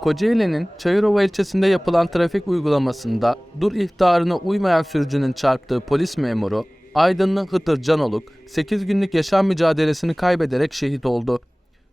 Kocaeli'nin Çayırova ilçesinde yapılan trafik uygulamasında dur ihtarına uymayan sürücünün çarptığı polis memuru Aydınlı Hıtır Canoluk 8 günlük yaşam mücadelesini kaybederek şehit oldu.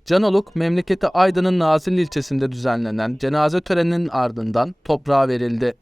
Canoluk memleketi Aydın'ın Nazilli ilçesinde düzenlenen cenaze töreninin ardından toprağa verildi.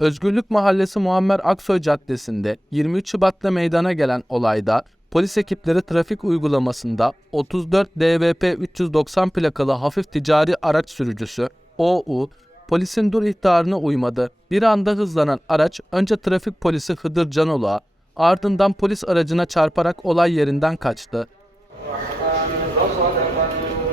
Özgürlük Mahallesi Muammer Aksoy Caddesi'nde 23 Şubat'ta meydana gelen olayda polis ekipleri trafik uygulamasında 34 DVP 390 plakalı hafif ticari araç sürücüsü OU polisin dur ihtarına uymadı. Bir anda hızlanan araç önce trafik polisi Hıdır Canoluk'a ardından polis aracına çarparak olay yerinden kaçtı.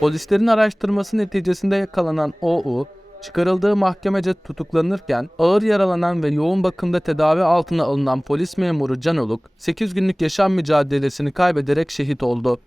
Polislerin araştırması neticesinde yakalanan OU, çıkarıldığı mahkemece tutuklanırken ağır yaralanan ve yoğun bakımda tedavi altına alınan polis memuru Canoluk, 8 günlük yaşam mücadelesini kaybederek şehit oldu.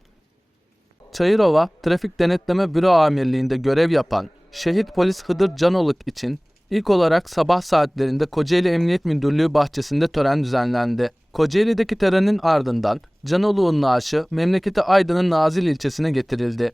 Çayırova Trafik Denetleme Büro Amirliği'nde görev yapan şehit polis Hıdır Canoluk için ilk olarak sabah saatlerinde Kocaeli Emniyet Müdürlüğü bahçesinde tören düzenlendi. Kocaeli'deki törenin ardından Canoluk'un naaşı memleketi Aydın'ın Nazilli ilçesine getirildi.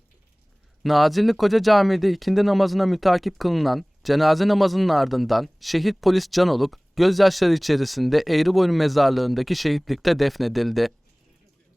Nazilli Koca Camii'de ikindi namazına mütakip kılınan cenaze namazının ardından şehit polis Canoluk gözyaşları içerisinde Eğriboyun mezarlığındaki şehitlikte defnedildi.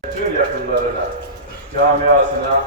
tüm yakınlarına, camiasına,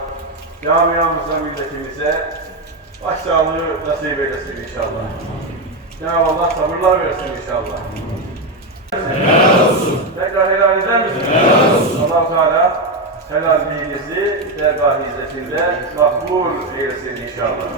camiamıza, milletimize başsağlığı nasip eylesin inşallah. Cenab-ı Allah sabırlar versin inşallah. Helal olsun. Tekrar helal eder misiniz? Helal olsun. allah Teala helal bilgisi dergah izzetinde makbul eylesin inşallah.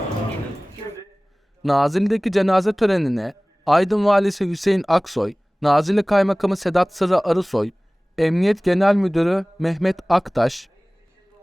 Nazilli'deki cenaze törenine Aydın Valisi Hüseyin Aksoy, Nazilli Kaymakamı Sedat Sırrı Arısoy, Emniyet Genel Müdürü Mehmet Aktaş,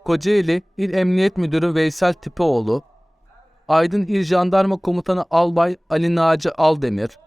Kocaeli İl Emniyet Müdürü Veysel Tipeoğlu, Aydın İl Jandarma Komutanı Albay Ali Naci Aldemir,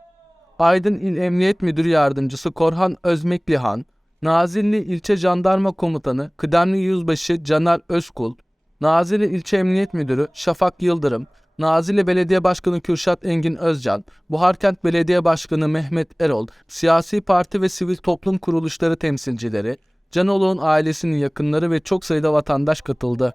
Aydın İl Emniyet Müdürü Yardımcısı Korhan Özmeklihan, Nazilli İlçe Jandarma Komutanı Kıdemli Yüzbaşı Caner Özkul, Nazilli İlçe Emniyet Müdürü Şafak Yıldırım, Nazilli Belediye Başkanı Kürşat Engin Özcan, Buharkent Belediye Başkanı Mehmet Erol, siyasi parti ve sivil toplum kuruluşları temsilcileri, Canoluğun ailesinin yakınları ve çok sayıda vatandaş katıldı.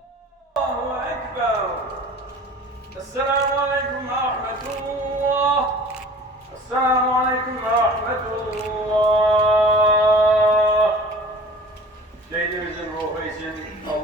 Esselamu Aleyküm ve Rahmetullah.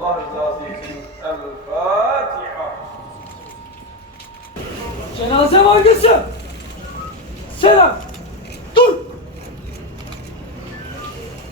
Allah rızası için El Fatiha. Cenaze vargısı. Selam. Dur.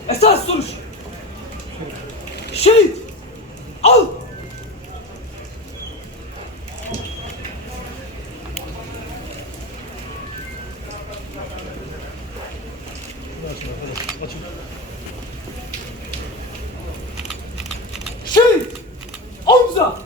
Esas duruş. Şehit. Al. şey, omza.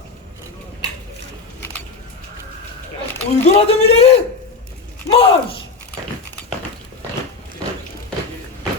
Uygun adım ileri, marş.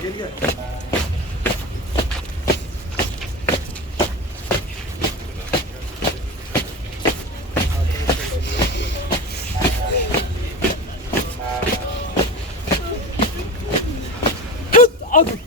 Gel gel. Kıt adım.